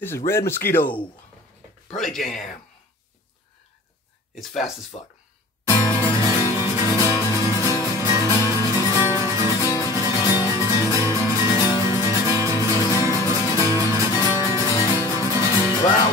This is Red Mosquito. Pearl Jam. It's fast as fuck. I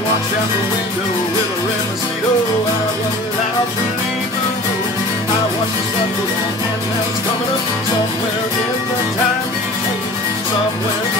watched out the window with a red mosquito. I wasn't allowed to leave the room. I watched the sun go down and now it's coming up somewhere in the time between. Somewhere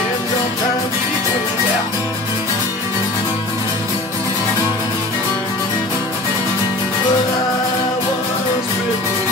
But I was bitten.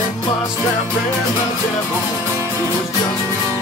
It must have been the devil. He was just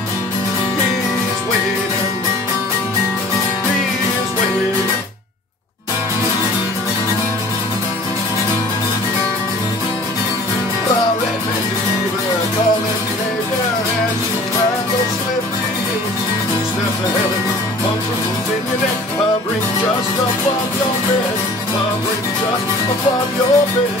above your bed, hovering just above your bed.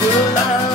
Well, I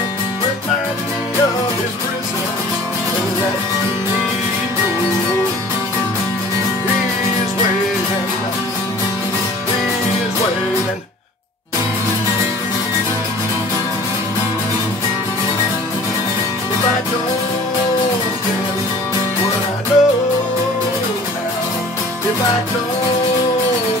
I know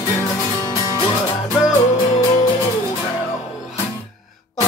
I know now, oh,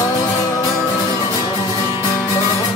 oh,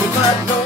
oh, oh. oh.